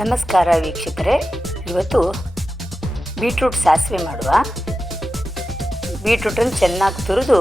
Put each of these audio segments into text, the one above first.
ನಮಸ್ಕಾರ ವೀಕ್ಷಕರೇ. ಇವತ್ತು ಬೀಟ್ರೂಟ್ ಸಾಸಿವೆ ಮಾಡುವ. ಬೀಟ್ರೂಟನ್ನು ಚೆನ್ನಾಗಿ ತುರಿದು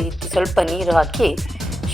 ಈ ಸ್ವಲ್ಪ ನೀರು ಹಾಕಿ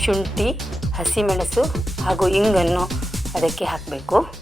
ಶುಂಠಿ, ಹಸಿಮೆಣಸು ಹಾಗೂ ಇಂಗನ್ನು ಅದಕ್ಕೆ ಹಾಕಬೇಕು.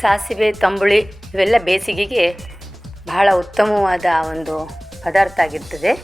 ಸಾಸಿವೆ, ತಂಬುಳಿ ಇವೆಲ್ಲ ಬೇಸಿಗೆಗೆ ಬಹಳ ಉತ್ತಮವಾದ ಒಂದು ಪದಾರ್ಥ ಆಗಿರ್ತದೆ.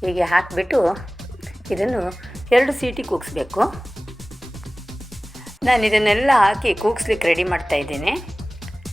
ಹೀಗೆ ಹಾಕಿಬಿಟ್ಟು ಇದನ್ನು ಎರಡು ಸೀಟಿ ಕೂಗಿಸ್ಬೇಕು. ನಾನು ಇದನ್ನೆಲ್ಲ ಹಾಕಿ ಕೂಗಿಸ್ಲಿಕ್ಕೆ ರೆಡಿ ಮಾಡ್ತಾ ಇದ್ದೀನಿ.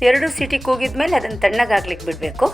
ಎರಡು ಸಿಟಿ ಕೂಗಿದ ಮೇಲೆ ಅದನ್ನು ತಣ್ಣಗಾಗ್ಲಿಕ್ಕೆ ಬಿಡಬೇಕು.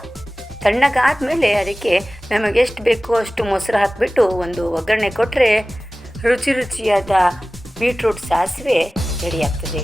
ತಣ್ಣಗಾದ್ಮೇಲೆ ಅದಕ್ಕೆ ನಮಗೆ ಎಷ್ಟು ಬೇಕೋ ಅಷ್ಟು ಮೊಸರು ಹಾಕಿಬಿಟ್ಟು ಒಂದು ಒಗ್ಗರಣೆ ಕೊಟ್ಟರೆ ರುಚಿ ರುಚಿಯಾದ ಬೀಟ್ರೂಟ್ ಸಾಸಿವೆ ರೆಡಿಯಾಗ್ತದೆ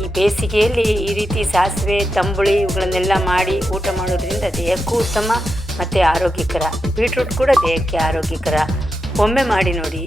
ಈ ಬೇಸಿಗೆಯಲ್ಲಿ ಈ ರೀತಿ ಸಾಸಿವೆ, ತಂಬುಳಿ ಇವುಗಳನ್ನೆಲ್ಲ ಮಾಡಿ ಊಟ ಮಾಡೋದ್ರಿಂದ ದೇಹಕ್ಕೂ ಉತ್ತಮ ಮತ್ತು ಆರೋಗ್ಯಕರ. ಬೀಟ್ರೂಟ್ ಕೂಡ ದೇಹಕ್ಕೆ ಆರೋಗ್ಯಕರ. ಒಮ್ಮೆ ಮಾಡಿ ನೋಡಿ.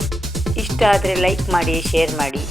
ಇಷ್ಟ ಆದರೆ ಲೈಕ್ ಮಾಡಿ ಶೇರ್ ಮಾಡಿ.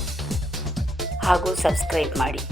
ಹಾಗೂ ಸಬ್ಸ್ಕ್ರೈಬ್ ಮಾಡಿ.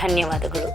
ಧನ್ಯವಾದಗಳು.